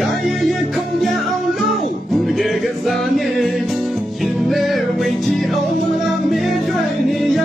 ကြာရရခုံညာအောင်လို့ဘူးတကယ်ကစားနေရင်လည်းဝင်ကြည့်အောင်မလားမင်းတွေ့နေရ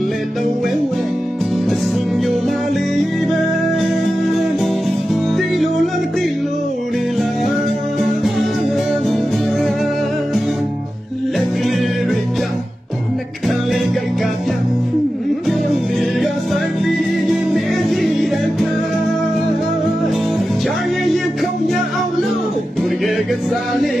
စားနေ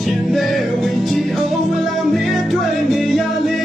ရှင်နဲ့ဝင်ချီအောင်မလားမင်းတွေ့နေရလေ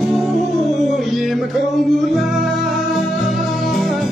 ဟိုးရေမခုန်ဘူးလား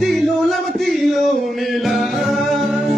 တီလိုလားမတီလိုနေလား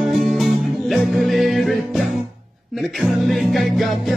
လက်ကလေးတွေပြနှခမ်းလေးကိုက်ကပြ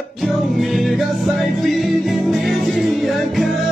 အပြုံးနေကဆိုင်ပြီးဒီနေချီအခါ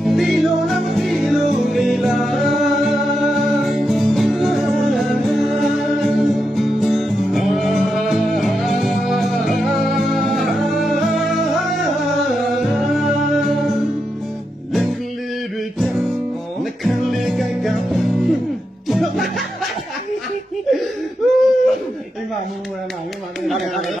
你把木录来吧录完